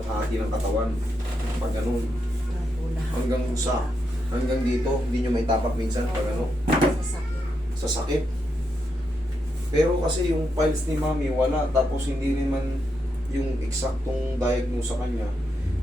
kalahati ng katawan. Pag ganun. Hanggang sa, hanggang dito, hindi nyo may tapak minsan pag ano, Sasakit. sa sakit. Pero kasi yung files ni mami wala, tapos hindi rin man yung eksaktong diagnose sa kanya.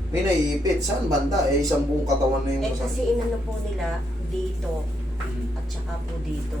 May naiipit. Saan banda? Eh, isang buong katawan na yung Eh masakit. kasi inano po nila dito Mm. at saka po dito.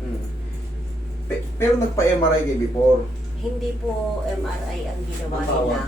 Mm. Pe- pero nagpa-MRI kay before. Hindi po MRI ang ginawa Ang tawag? nila.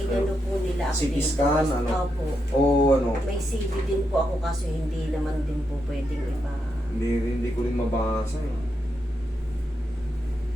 Inano po nila ako CT dito. scan, ano? Opo. O ano, May CV din po ako kaso hindi naman din po pwedeng iba. hindi, hindi ko rin mabasa eh.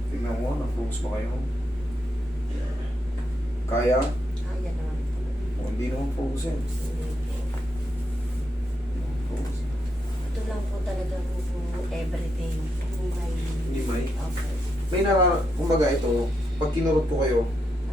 Tingnan mo, nag-focus ba kayo? Kaya? Kaya naman po. O hindi naman focus eh. Hindi po. Focus. Ito lang po talaga po po everything. Kung may... Hindi may? Opo. May nara, kumbaga ito, pag kinurot ko kayo,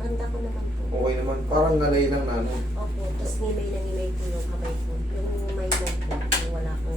Randa ko naman po. Okay naman. Parang nalay lang na ano. Opo, tapos ngimay na ngimay po yung kamay ko. Yung may log po, yung wala ko.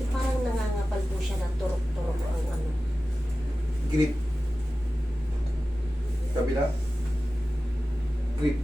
Yung parang nangangapal po siya na turok-turok ang ano. Grip. Kabila. Grip.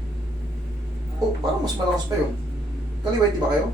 Oh, parang mas malakas pa yun. Kaliwa, di ba kayo?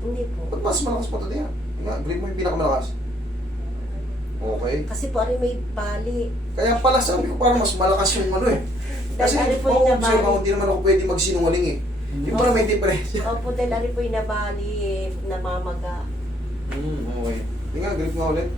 Hindi po. Ba't mas malakas pa ito niya? Nga, grip mo yung pinakamalakas. Okay. Kasi po ano may bali. Kaya pala sabi ko parang mas malakas yung ano eh. Kasi Dahil po oo, yung nabali. ako, hindi naman ako pwede magsinungaling eh. Yung parang may diferensya. Opo, dahil ano po yung nabali, eh, namamaga. Hmm, okay. Tingnan, grip nga ulit.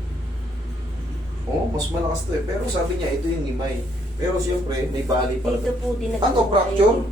Oo, mas malakas to eh. Pero sabi niya, ito yung himay. Pero siyempre, may bali pa. Dito po din Ano, nagkukuha fracture? yung-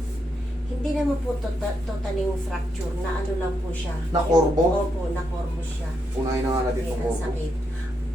Hindi naman po tota- totaling fracture, na ano lang po siya. Na korbo? Opo, na korbo siya. Unahin na nga natin Kaya itong ang korbo. sakit.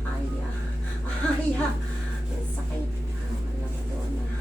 Ay, ah. Ay, ah. Ang sakit. Ah, Wala ko doon ah.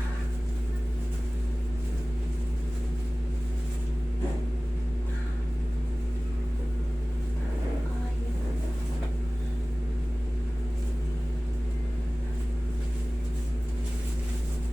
Ay, ah.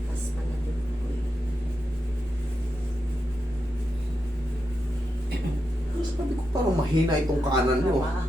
Mas malapit po eh. Sabi ko parang mahina itong kanan nyo. Tama.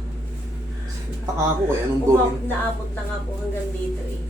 Taka ako eh, anong Umab, doon? naabot na nga po hanggang dito eh.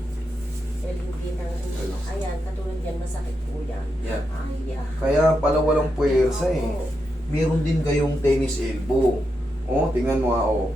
Dahil hindi na, Relax. ayan, katulad yan, masakit po yan. Yeah. Ay, ah. Kaya pala walang puwersa eh. Oo. Meron din kayong tennis elbow. Oh, tingnan mo ah, oh.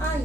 Ay,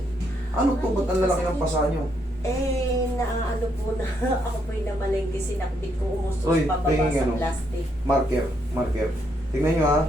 Ano to? Ba't ang lalaki ng pasa nyo? eh, naaano po na, ako po'y namalengke, sinakbit ko umustos Uy, pababa tingin sa ano. plastic. Marker, marker. Tingnan nyo ah.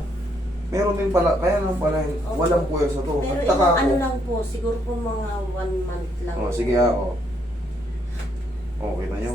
Meron din pala, kaya lang pala, Opo. walang puwersa to. Pero Nagtaka ilang ako. ano lang po, siguro po mga one month lang. Oh, sige ah, oh. Oh, kita nyo.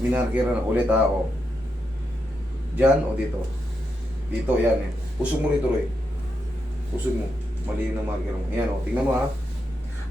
Minarker na ulit ah, oh. Diyan o dito? Dito, yan eh. Usog mo rito, Roy. Usog mo. Mali yung marker mo. Yan oh, tingnan mo ah.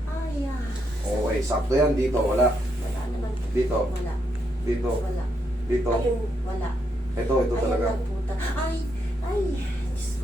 Ay, ah. Okay, sakto yan. Dito, wala. Wala naman po. Dito. Wala. Dito. Wala. Dito. Ayun, wala. Ito, ito Ayun talaga. lang po ta- ko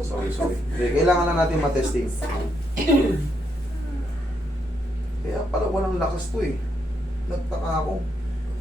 Sorry, sorry. Okay, kailangan na natin matesting. Kaya pala walang lakas to eh. Nagtaka ako.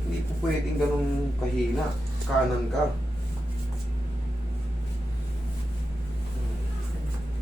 Hindi po pwedeng ganun kahina. Kanan ka.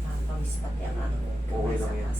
Nakapawis pati ang ako. Okay lang yan.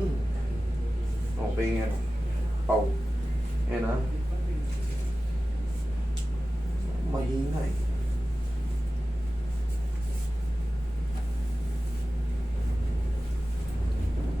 Hmm. Okay nga. Pau. Yan ah. Mahina eh.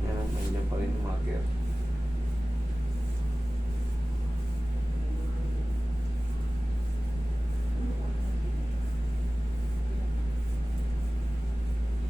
Yan, nandiyan pa rin yung marker.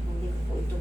Hindi ko po ito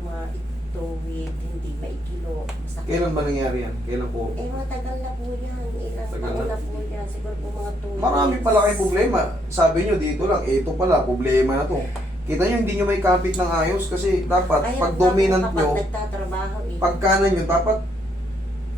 maituwid, hindi maikilo. Masakit. Kailan ba nangyari yan? Kailan po? Eh, matagal na po yan. Ilang Tagal taon na. na po yan. Siguro po mga two Marami years. pala kayong problema. Sabi nyo dito lang, eh, ito pala, problema na to. Kita nyo, hindi nyo may kapit ng ayos kasi dapat, pag dominant kapag nyo, nagtatrabaho eh. pag kanan nyo, dapat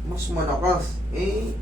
mas malakas. Eh,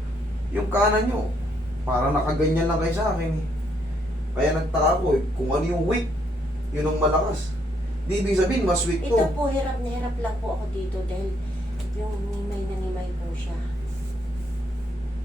yung kanan nyo, para nakaganyan lang kayo sa akin. eh. Kaya nagtaka ko, eh, kung ano yung weight, yun ang malakas. Di ibig sabihin, mas weak to. Ito po, hirap na hirap lang po ako dito dahil yung nimay na nimay po siya.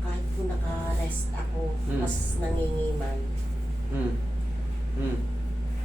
Kahit po naka-rest ako, Hmm. mas nangingimay. Hmm. Hmm.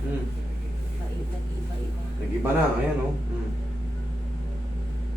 Hmm. Iba- Nag-iba-iba. Nag-iba na, ayan oh. Hmm.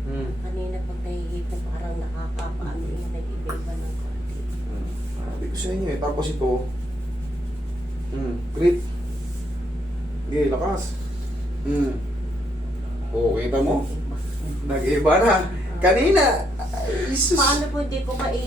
Hmm. Kanina pag nahihipo parang nakakapaano yun, nag-iba-iba ng konti. Hmm. ko sa inyo eh. Tapos ito, mm, grip. Hindi, lakas. Mm. Oo, kita mo? Nag-iba na. Kanina, ay, sus. Paano po hindi ko mai...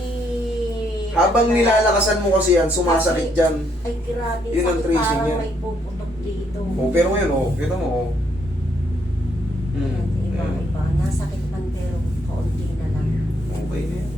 Habang nilalakasan mo kasi yan, sumasakit dyan. Ay, grabe. Yun ang sakit, tracing parang yan. may puputok dito. Oh, pero ngayon, oh, kita mo, oh. Mm. Iba, Ayan. iba. Nasakit man pero kaunti na lang. Okay na yan.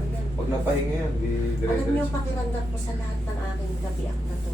Ayan. Pag napahinga yan, di Alam niyo, dire-diretso. pakiramdam ko sa lahat ng aking gabiak na to.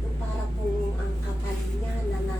Yung para kung ang kapal niya na, na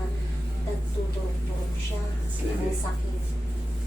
nagtuturok-turok siya. Sige. Ang sakit.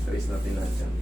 Trace natin lahat yan.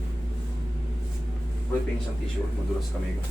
Pwede ping isang tissue, madulas kami ko.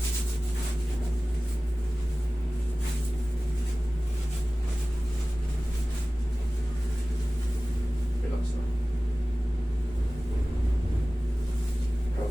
Relax na.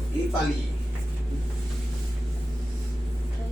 Italy. Ay,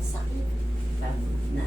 sakit. Pagod na.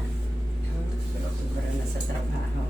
Siguro na sa trabaho.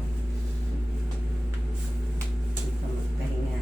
Hindi ka magpahinga.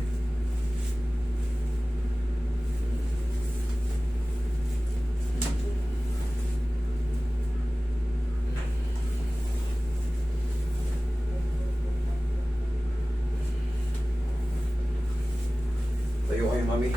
Tayo kayo, mami.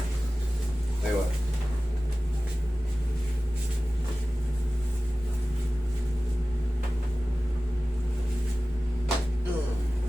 Tayo ah.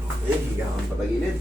Okay, higa kang patagilid.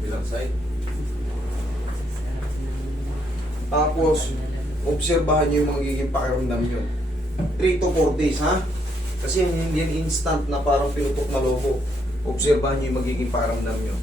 Bilang side. Tapos, obserbahan nyo yung magiging pakiramdam nyo. 3 to 4 days, ha? Kasi yan, yan instant na parang pinutok na lobo. Obserbahan nyo yung magiging pakiramdam nyo.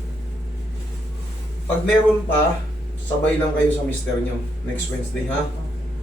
Pag meron pa, sabay lang kayo sa mister nyo next Wednesday, ha?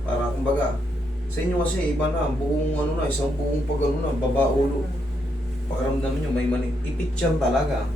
Para, kumbaga, sa inyo kasi iba na, buong ano na, isang buong pag ano na, baba ulo. Pakiramdam nyo, may mani. Ipit yan talaga.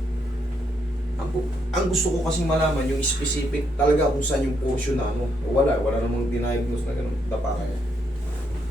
Ang, ang gusto ko kasi malaman yung specific talaga kung saan yung portion na ano. Wala, wala namang diniagnose na ganun. Dapa kaya.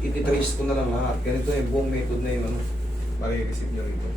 Ititrace ko na lang lahat. Ganito yung buong method na yung ano. Marireceive nyo rito.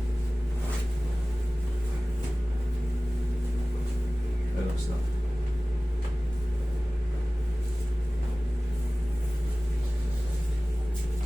Relax na.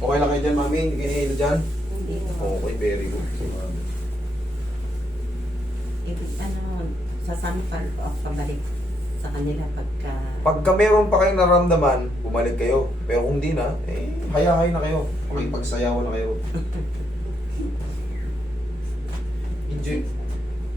Okay lang kayo dyan, mami? Hindi kayo nahihilo dyan? Hindi naman. Okay, very good. Ibig ano, sasampal ko ako pabalik sa kanila pagka... Pagka meron pa kayong naramdaman, bumalik kayo. Pero kung di na, eh, hayahay na kayo. Makipagsayawan na kayo. enjoy.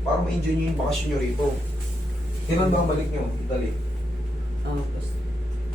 Para ma-enjoy nyo yung bakasyon nyo rito. Kailan ba ang balik nyo? Dali. August.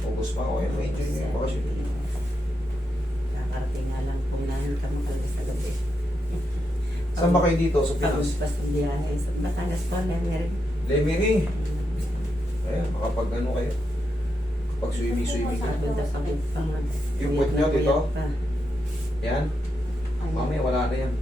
August pa. Okay, ma-enjoy nyo yung bakasyon. Kakarating nga lang kung nahin ka makalis sa gabi. Saan ba kayo dito? Sa Pinas? pa sa biyahe. Sa Batangas po, Lemery. Lemery. Ayan, makapag ano kayo. Kapag swimming-swimming ka. Na. Yung mood nyo pa. Yan. Mamaya wala na yan.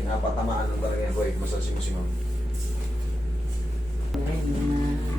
Pinapatamaan ng talaga yan. Boy, masasin mo si ma'am. Ngayon,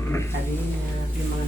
mga kalina, yung mga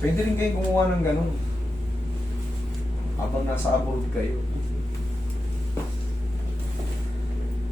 Pwede rin kayong gumawa ng ganun. Habang nasa abroad kayo.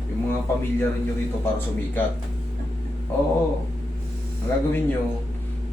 Yung mga pamilya rin nyo rito para sumikat. Oo. Ang gagawin nyo,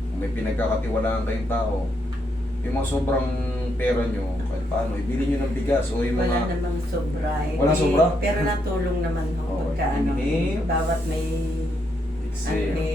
kung may pinagkakatiwalaan kayong tao, yung mga sobrang pera nyo, kahit paano, ibili nyo ng bigas o yung Wala mga... namang sobra. eh. Wala sobra? Pero natulong naman ho. Oo, pagka ano, inhale. bawat may, ano, may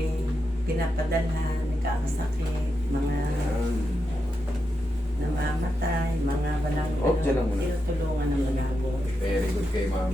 pinapadalhan, nagkakasakit, mga. Namamatay, mga walang Oh, dyan lang muna. tinutulungan ng malabo. Very good kay ma'am.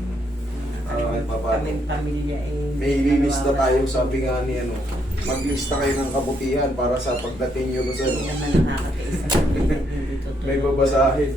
Ah, paano. Kaming pamilya eh. May ililista nawawala. tayo, sabi nga ni ano, maglista kayo ng kabutihan para sa pagdating nyo sa Hindi ano. naman hindi tutulungan. May babasahin.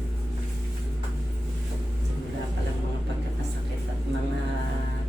Wala palang mga pagkakasakit at mga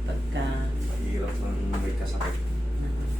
pagka... Mahirap ng may kasakit.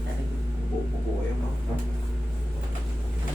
talagang Upo po kayo, ma'am.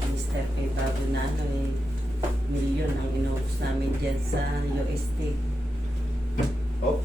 Mr. Kay bago na ano eh, namin dyan sa UST. Oh,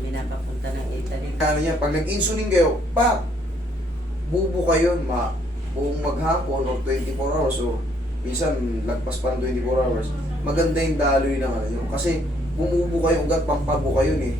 pinapapunta ng Italy. Ano yan, pag nag-insulin kayo, pa, bubo kayo, ma, buong maghapon or 24 hours o minsan lagpas pa ng 24 hours, maganda yung daloy ng ano nyo. Kasi bumubo kayo, ugat pampago kayo eh.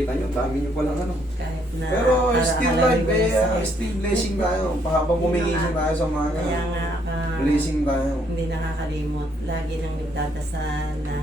Kita nyo, dami nyo palang ano. Kahit na Pero para still alam life, eh, sa- ah, still blessing tayo. Pahabang gumigising tayo sa mga Kaya nga ka, blessing tayo. hindi nakakalimot. Lagi nang nagdadasal na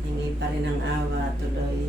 hingi pa rin ang awa, tuloy.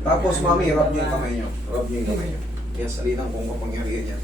Tapos mami, rub nyo yung kamay nyo. Rub nyo yung kamay nyo. Yan, salitan kung kapangyarihan yan.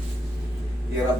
I-rub.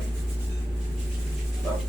Rub.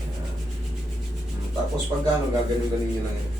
Yan. Tapos pag gano'n, gaganon-ganon nyo lang yun.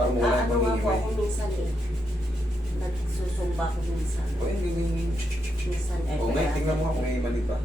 Para mawala Ah, ano nga po ako minsan eh. Nagsusumba ko minsan. O yan, ganyan yun. Minsan eh. O ngayon, tingnan mo nga kung may mali pa.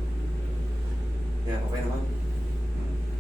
Yan, okay naman.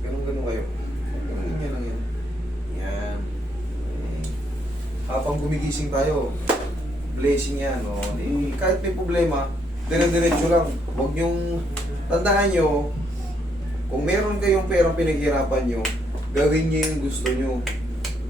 Ganun-ganon kayo. Ganun yan lang yan. Yan. Okay. Habang gumigising tayo, blessing yan. O, di, kahit may problema, dire-diretso lang. Huwag niyong, tandaan nyo, kung meron kayong perang pinaghirapan nyo, gawin niyo yung gusto nyo.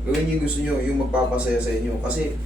Gawin yung gusto nyo, yung magpapasaya sa inyo. Kasi,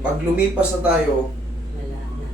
pag lumipas na tayo, Wala na.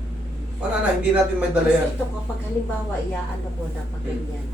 wala na, hindi natin may dala yan. Kasi ito kapag halimbawa, iaano ko na pag Hmm. ganyan.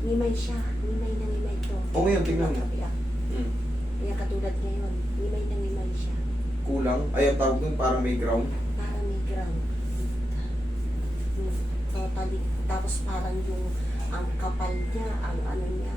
Nimay siya. Nimay na nimay to. O ngayon, tingnan mo. Hmm. Kaya katulad ngayon, nimay na nimay siya. kulang. Ay, ang tawag dun, parang may ground. Parang may ground. Hmm, Totally. Tapos parang yung ang kapal niya, ang ano niya.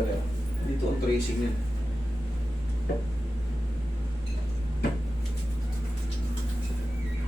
Dali. Dito ang tracing niya.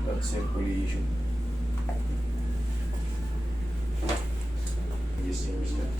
Blood circulation. Yes, yes, yes.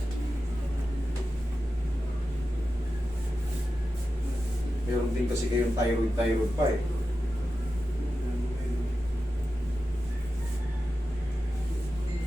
Meron din kasi kayong thyroid-thyroid pa eh.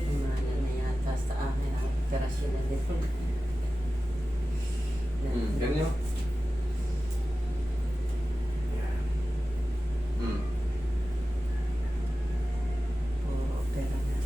Umana na yata sa akin ang operasyon na nito. Hmm, ganyan. Hmm. Puro opera na.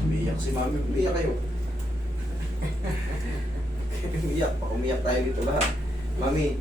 Umiyak si mami. Umiyak kayo. umiyak pa. Umiyak tayo dito lahat. Mami,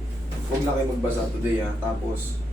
huwag na kayo magbasa today ha. Tapos,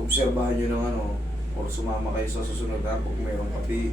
obserbahan nyo ng ano, or sumama kayo sa susunod ha, kung meron pati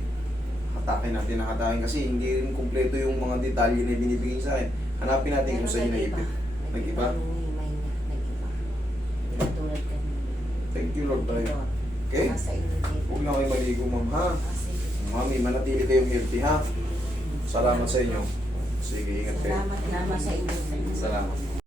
hatakin natin na hatakin kasi hindi rin kumpleto yung mga detalye na binibigay sa akin. Hanapin natin kung saan yung naipit. Nag-iba? Thank you Lord tayo. Okay? Huwag na kayo maligo ma'am ha. Ah. Mami, manatili kayong healthy ha. Salamat sa inyo. Sige, ingat kayo. Salamat, salamat sa inyo. Salamat.